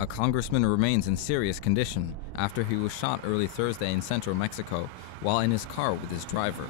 A congressman remains in serious condition after he was shot early Thursday in central Mexico while in his car with his driver.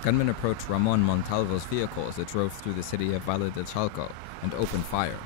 Gunmen approached Ramon Montalvo's vehicle as it drove through the city of Valle de Chalco and opened fire.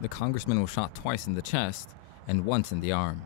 The congressman was shot twice in the chest and once in the arm.